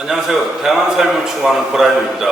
안녕하세요. 다양한 삶을 추구하는 보라입니다.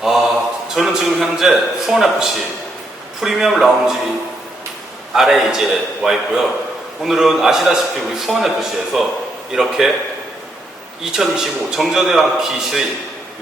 아, 저는 지금 현재 수원FC 프리미엄 라운지 아래 이제 와 있고요. 오늘은 아시다시피 우리 수원FC에서 이렇게 2025 정저대왕 기시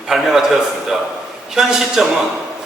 발매가 되었습니다. 현 시점은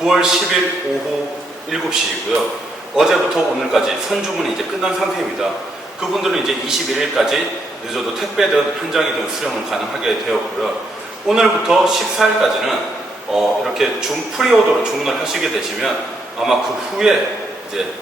9월 10일 오후 7시이고요. 어제부터 오늘까지 선주문이 이제 끝난 상태입니다. 그분들은 이제 21일까지 늦어도 택배든 현장이든 수령을 가능하게 되었고요. 오늘부터 14일까지는 어, 이렇게 중 프리오더로 주문을 하시게 되시면 아마 그 후에 이제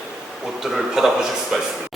옷들을 받아보실 수가 있습니다.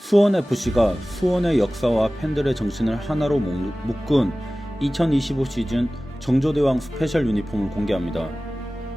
수원FC가 수원의 역사와 팬들의 정신을 하나로 목- 묶은 2025 시즌 정조대왕 스페셜 유니폼을 공개합니다.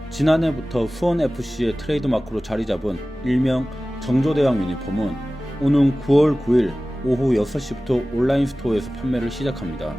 지난해부터 수원FC의 트레이드마크로 자리 잡은 일명 정조대왕 유니폼은 오는 9월 9일 오후 6시부터 온라인 스토어에서 판매를 시작합니다.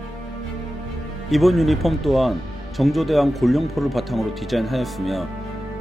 이번 유니폼 또한 정조대왕 골룡포를 바탕으로 디자인하였으며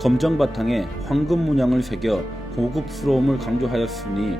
검정 바탕에 황금 문양을 새겨 고급스러움을 강조하였으니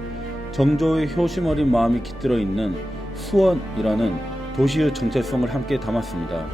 정조의 효심 어린 마음이 깃들어 있는 수원이라는 도시의 정체성을 함께 담았습니다.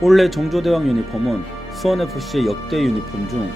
올해 정조대왕 유니폼은 수원FC의 역대 유니폼 중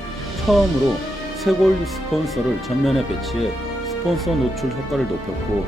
처음으로 쇄골 스폰서를 전면에 배치해 스폰서 노출 효과를 높였고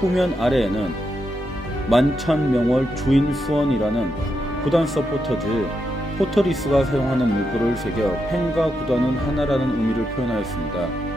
후면 아래에는 만천명월 주인 수원이라는 구단 서포터즈 포터리스가 사용하는 문구를 새겨 팬과 구단은 하나라는 의미를 표현하였습니다.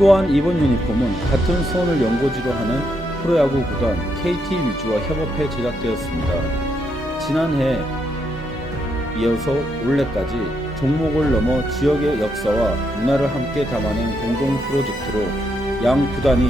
또한 이번 유니폼은 같은 수원을 연고지로 하는 프로야구 구단 KT 위즈와 협업해 제작되었습니다. 지난해 이어서 올해까지 종목을 넘어 지역의 역사와 문화를 함께 담아낸 공동 프로젝트로 양 구단이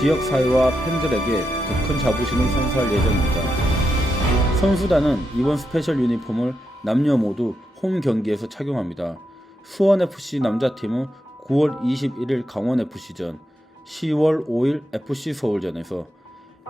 지역 사회와 팬들에게 더 큰 자부심을 선사할 예정입니다. 선수단은 이번 스페셜 유니폼을 남녀 모두 홈 경기에서 착용합니다. 수원FC 남자팀은 9월 21일 강원FC전, 10월 5일 FC 서울전에서,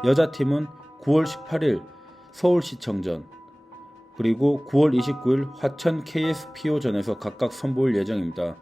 여자팀은 9월 18일 서울시청전, 그리고 9월 29일 화천 KSPO전에서 각각 선보일 예정입니다.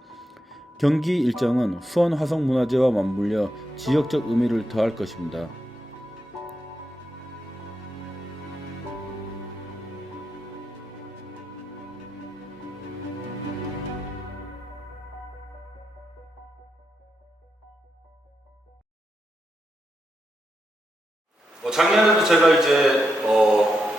경기 일정은 수원 화성문화제와 맞물려 지역적 의미를 더할 것입니다.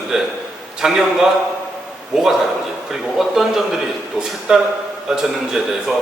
했었는데 작년과 뭐가 다른지 그리고 어떤 점들이 또 색달라졌는지에 대해서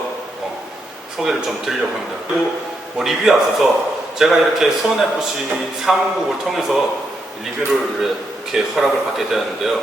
어, 소개를 좀 드리려고 합니다. 그리고 뭐 리뷰에 앞서서 제가 이렇게 수원FC 사무국을 통해서 리뷰를 이렇게 허락을 받게 되었는데요.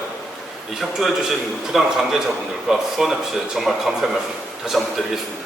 이 협조해주신 구단 관계자분들과 수원FC에 정말 감사의 말씀 다시 한번 드리겠습니다.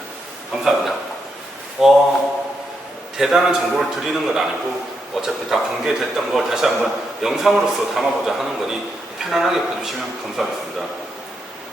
감사합니다. 어, 대단한 정보를 드리는 건 아니고 어차피 다 공개됐던 걸 다시 한번 영상으로서 담아보자 하는 거니 편안하게 봐주시면 감사하겠습니다.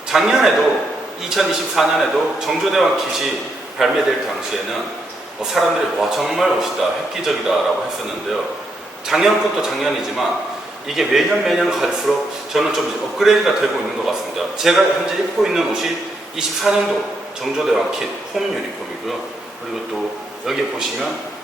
작년에도 2024년에도 정조대왕 킷이 발매될 당시에는 어, 사람들이 와 정말 멋있다 획기적이다 라고 했었는데요. 작년 것도 작년이지만 이게 매년 매년 갈수록 저는 좀 업그레이드가 되고 있는 것 같습니다. 제가 현재 입고 있는 옷이 24년도 정조대왕 킷홈 유니폼이고요. 그리고 또 여기 보시면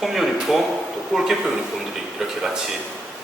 홈 유니폼, 또 골키퍼 유니폼들이 이렇게 같이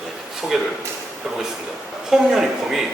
예, 소개를 해보겠습니다. 홈 유니폼이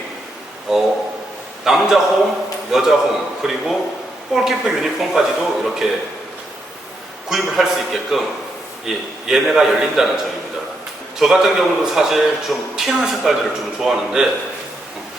어, 남자 홈, 여자 홈, 그리고 골키퍼 유니폼까지도 이렇게 구입을 할 수 있게끔 예, 얘네가 열린다는 점입니다. 저 같은 경우도 사실 좀 튀는 색깔들을 좀 좋아하는데 음,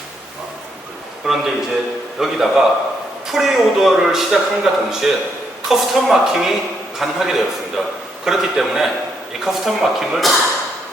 그런데 이제 여기다가 프리오더를 시작함과 동시에 커스텀 마킹이 가능하게 되었습니다. 그렇기 때문에 이 커스텀 마킹을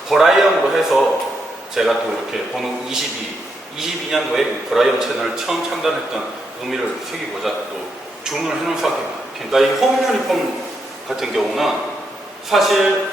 버라이언으로 해서 제가 또 이렇게 번호 22, 22년도에 버라이언 채널을 처음 창단했던 의미를 새기고자 또 주문을 해놓은 상태입니다. 그러니까 이 홈 유니폼 같은 경우는 사실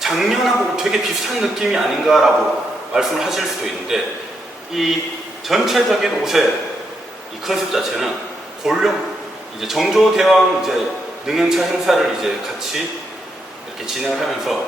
작년하고 되게 비슷한 느낌이 아닌가라고 말씀을 하실 수도 있는데 이 전체적인 옷의 이 컨셉 자체는 골룡 이제 정조대왕 이제 능행차 행사를 이제 같이 이렇게 진행을 하면서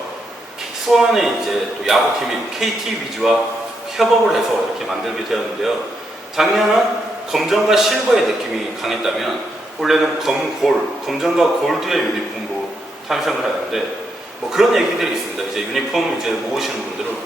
수원의 이제 또 야구팀인 KT 위즈와 협업을 해서 이렇게 만들게 되었는데요. 작년은 검정과 실버의 느낌이 강했다면 올해는 검골, 검정과 골드의 유니폼으로 탄생을 하는데 뭐 그런 얘기들이 있습니다. 이제 유니폼 이제 모으시는 분들은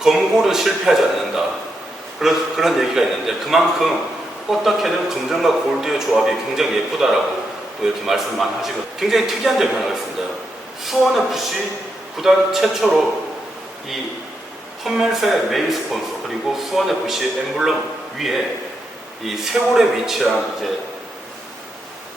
검골은 실패하지 않는다. 그런 그런 얘기가 있는데 그만큼 어떻게든 검정과 골드의 조합이 굉장히 예쁘다라고 또 이렇게 많이 하시고 굉장히 특이한 점이 하나가 있습니다. 수원 FC 구단 최초로 이 험멜스의 메인 스폰서 그리고 수원 FC 엠블럼 위에 이 세월에 위치한 이제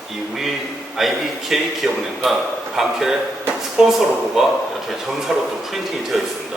이 우리 IBK 기업은행과 반켈의 스폰서 로고가 이렇게 전사로 또 프린팅이 되어 있습니다.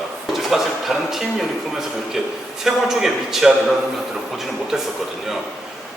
사실 다른 팀 유니폼에서도 이렇게 세골 쪽에 위치한 이런 것들을 보지는 못했었거든요.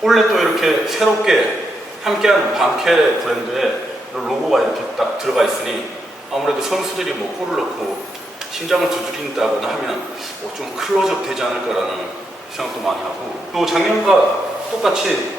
올해 또 이렇게 새롭게 반켈 브랜드의 이런 로고가 이렇게 딱 들어가 있으니 아무래도 선수들이 뭐 골을 넣고 심장을 두드린다거나 하면 뭐 좀 클로즈업 되지 않을까라는 생각도 많이 하고 또 작년과 똑같이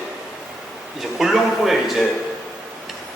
이제 골룡포의 이제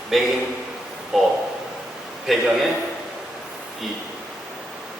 메인 어 배경에 이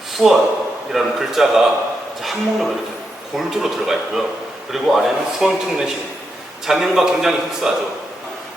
수원이라는 글자가 한문으로 이렇게 골드로 들어가 있고요. 그리고 아래는 수원 특례시 작년과 굉장히 흡사하죠.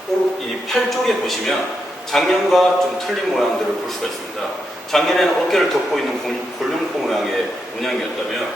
오- 이팔 쪽에 보시면 작년과 좀 틀린 모양들을 볼 수가 있습니다. 작년에는 어깨를 덮고 있는 골- 골룡포 모양의 문양이었다면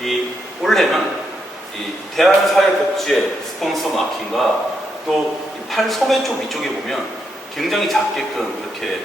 이 올해는 이 대한사회복지의 스폰서 마킹과 또 팔 소매 쪽 위쪽에 보면 굉장히 작게끔 이렇게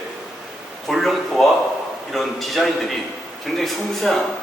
골룡포와 이런 디자인들이 굉장히 섬세한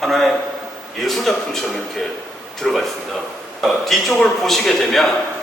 하나의 예술 작품처럼 이렇게 들어가 있습니다. 자, 뒤쪽을 보시게 되면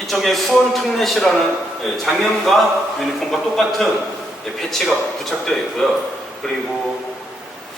이쪽에 수원 특례시라는 예, 작년과 유니폼과 똑같은 예, 패치가 부착되어 있고요. 그리고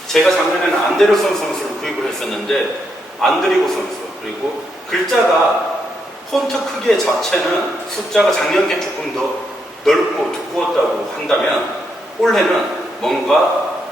제가 작년에는 안데르손 선수를 구입을 했었는데 안드리고 선수 그리고 글자가 폰트 크기 자체는 숫자가 작년에 조금 더 넓고 두꺼웠다고 한다면 올해는 뭔가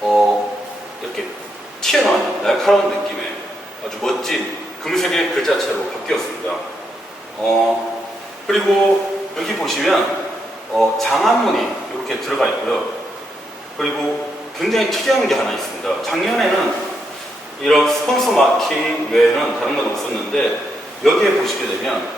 어 이렇게 튀어나온 날카로운 느낌의 아주 멋진 금색의 글자체로 바뀌었습니다. 어 그리고 여기 보시면 어 장안문이 이렇게 들어가 있고요. 그리고 굉장히 특이한 게 하나 있습니다. 작년에는 이런 스폰서 마킹 외에는 다른 건 없었는데 여기에 보시게 되면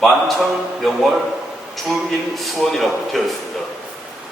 만천 명월 주인 수원이라고 되어 있습니다.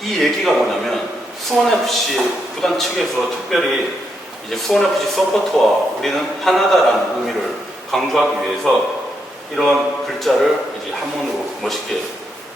이 얘기가 뭐냐면 수원 FC 구단 측에서 특별히 이제 수원 FC 서포터와 우리는 하나다라는 의미를 강조하기 위해서 이런 글자를 이제 한문으로 멋있게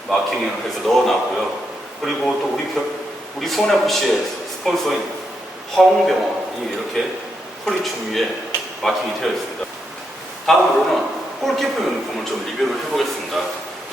마킹을 해서 넣어놨고요. 그리고 또 우리 겨- 우리 수원 FC의 스폰서인 화홍병원이 이렇게 허리춤 위에 마킹이 되어 있습니다. 다음으로는 골키퍼 유니폼을 좀 리뷰를 해보겠습니다.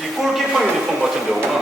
이 골키퍼 유니폼 같은 경우는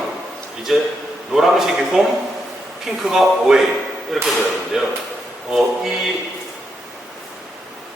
이제 노란색이 홈, 핑크가 어웨이 이렇게 되어 있는데요. 어, 이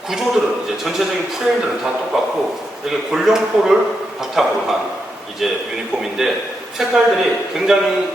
구조들은 이제 전체적인 프레임들은 다 똑같고 이게 골룡포를 바탕으로 한 이제 유니폼인데 색깔들이 굉장히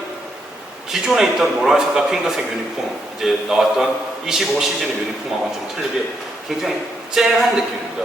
기존에 있던 노란색과 핑크색 유니폼 이제 나왔던 25 시즌의 유니폼하고는 좀 틀리게 굉장히 쨍한 느낌입니다.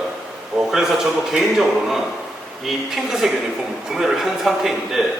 어, 그래서 저도 개인적으로는 이 핑크색 유니폼을 구매를 한 상태인데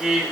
이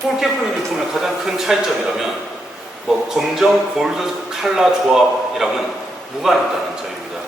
골키퍼 유니폼의 가장 큰 차이점이라면 뭐 검정 골드 칼라 조합이랑은 무관하다는 점입니다.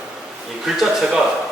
이 글자체가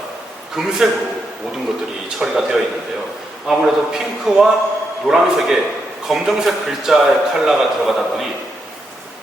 금색으로 모든 것들이 처리가 되어 있는데요. 아무래도 핑크와 노란색에 검정색 글자의 컬러가 들어가다 보니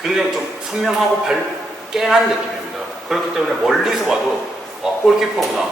굉장히 좀 선명하고 밝, 깨한 느낌입니다. 그렇기 때문에 멀리서 봐도 아, 골키퍼구나,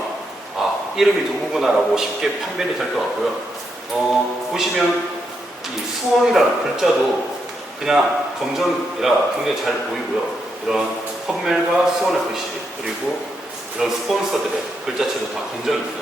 아, 이름이 누구구나라고 쉽게 판별이 될 것 같고요. 어, 보시면 이 수원이라는 글자도 그냥 검정이라 굉장히 잘 보이고요. 이런 컵멜과 수원 FC 그리고 이런 스폰서들의 글자체도 다 검정입니다.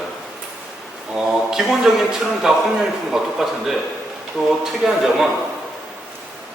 어, 기본적인 틀은 다 홈유니폼과 똑같은데 또 특이한 점은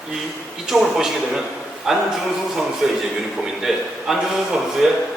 이, 이쪽을 보시게 되면 안준수 선수의 이제 유니폼인데 안준수 선수의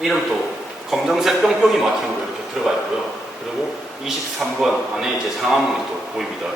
이름도 검정색 뿅뿅이 마킹으로 이렇게 들어가 있고요. 그리고 23번 안에 이제 장화문이 또 보입니다.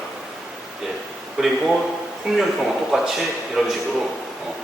예. 그리고 홈 유니폼과 똑같이 이런 식으로 어,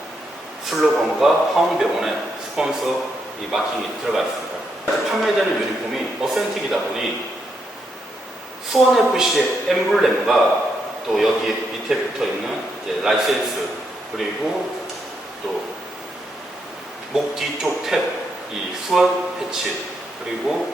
슬로건과 화웅병원의 스폰서 이 마킹이 들어가 있습니다. 판매되는 유니폼이 어센틱이다 보니 수원 FC의 엠블렘과 또 여기 밑에 붙어 있는 이제 라이센스 그리고 또 목 뒤쪽 탭, 이 수원 패치, 그리고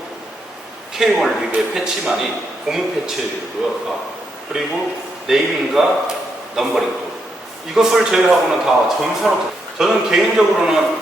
K1 리그의 패치만이 고무 패치이고요. 아, 그리고 네이밍과 넘버링도. 이것을 제외하고는 다 전사로. 들- 저는 개인적으로는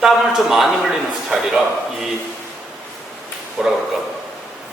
땀을 좀 많이 흘리는 스타일이라 이 뭐라 그럴까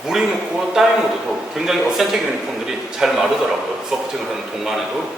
물이 묻고 땀이 묻어도 굉장히 어센틱 유니폼들이 잘 마르더라고요. 서포팅을 하는 동안에도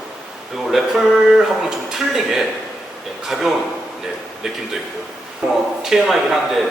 그리고 래플하고는 좀 틀리게 예, 가벼운 네, 느낌도 있고요. 뭐 TMI이긴 한데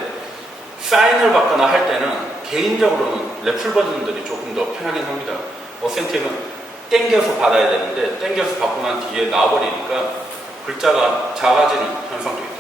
사인을 받거나 할 때는 개인적으로는 래플 버전들이 조금 더 편하긴 합니다. 어센틱은 땡겨서 받아야 되는데 땡겨서 받고 난 뒤에 나와버리니까 글자가 작아지는 현상도 있더라고요.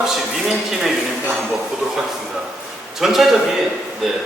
혹시 위민팀의 유니폼 한번 보도록 하겠습니다. 전체적인 네,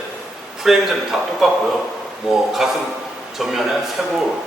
프레임들은 다 똑같고요. 뭐 가슴 전면에 쇄골,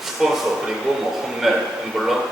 스폰서 그리고 뭐 홈멜, 엠블럼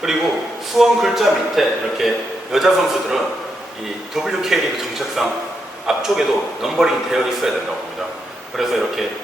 그리고 수원 글자 밑에 이렇게 여자 선수들은 이 WK 리그 정책상 앞쪽에도 넘버링이 되어 있어야 된다고 봅니다. 그래서 이렇게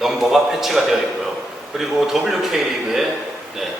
넘버가 패치가 되어 있고요. 그리고 WK 리그에 네,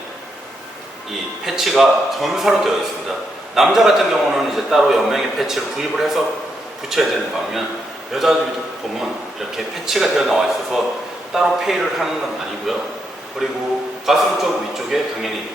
이 패치가 전사로 되어 있습니다. 남자 같은 경우는 이제 따로 연맹의 패치를 구입을 해서 붙여야 되는 반면 여자 유니폼은 이렇게 패치가 되어 나와 있어서 따로 페이를 하는 건 아니고요. 그리고 가슴 쪽 위쪽에 당연히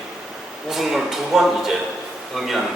우승을 두 번 이제 의미하는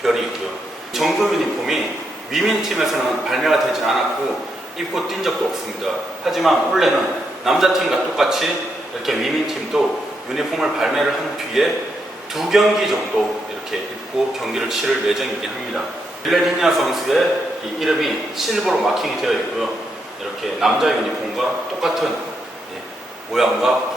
별이 있고요. 정규 유니폼이 위민 팀에서는 발매가 되지 않았고 입고 뛴 적도 없습니다. 하지만 올해는 남자 팀과 똑같이 이렇게 위민 팀도 유니폼을 발매를 한 뒤에 두 경기 정도 이렇게 입고 경기를 치를 예정이긴 합니다. 빌레리냐 선수의 이 이름이 실버로 마킹이 되어 있고요. 이렇게 남자 유니폼과 똑같은 예, 모양과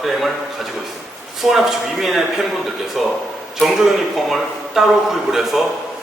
프레임을 가지고 있습니다. 수원FC 위민의 팬분들께서 정조 유니폼을 따로 구입을 해서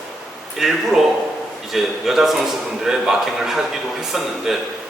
일부러 이제 여자 선수분들의 마킹을 하기도 했었는데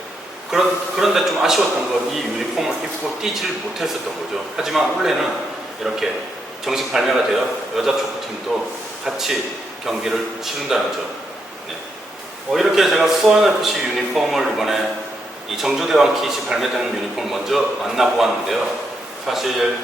그런, 그런데 좀 아쉬웠던 건 이 유니폼을 입고 뛰질 못했었던 거죠. 하지만 올해는 이렇게 정식 발매가 되어 여자 축구팀도 같이 경기를 치른다는 점. 네. 어, 이렇게 제가 수원FC 유니폼을 이번에 이 정주대왕 킷이 발매되는 유니폼 먼저 만나보았는데요. 사실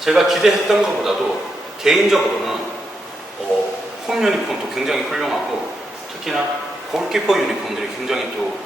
제가 기대했던 것보다도 개인적으로는 어, 홈 유니폼도 굉장히 훌륭하고 특히나 골키퍼 유니폼들이 굉장히 또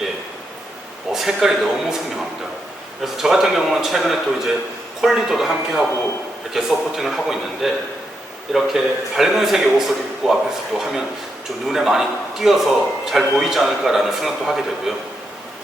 예, 어, 색깔이 너무 선명합니다. 그래서 저 같은 경우는 최근에 또 이제 콜리도도 함께 하고 이렇게 서포팅을 하고 있는데 이렇게 밝은 색의 옷을 입고 앞에서 또 하면 좀 눈에 많이 띄어서 잘 보이지 않을까라는 생각도 하게 되고요.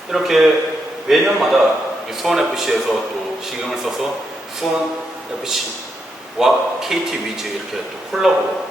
이렇게 매년마다 수원 FC에서 또 신경을 써서 수원 FC와 KT 위즈 이렇게 또 콜라보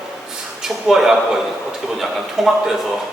축구와 야구가 어떻게 보면 약간 통합돼서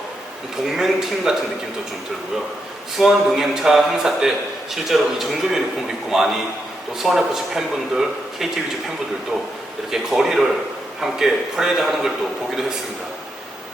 동맹팀 같은 느낌도 좀 들고요. 수원 능행차 행사 때 실제로 이 정조 유니폼을 입고 많이 또 수원 FC 팬분들, KT 위즈 팬분들도 이렇게 거리를 함께 퍼레이드 하는 걸 또 보기도 했습니다.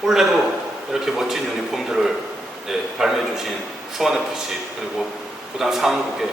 올해도 이렇게 멋진 유니폼들을 네, 발매해 주신 수원 FC 그리고 부단 사무국에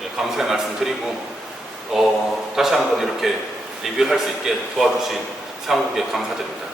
네, 감사의 말씀 드리고 어, 다시 한번 이렇게 리뷰를 할수 있게 도와주신 사무국에 감사드립니다.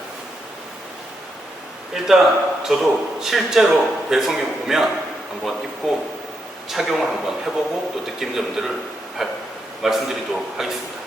일단 저도 실제로 배송이 오면 한번 입고 착용을 한번 해보고 또 느낀 점들을 발- 말씀드리도록 하겠습니다.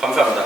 감사합니다.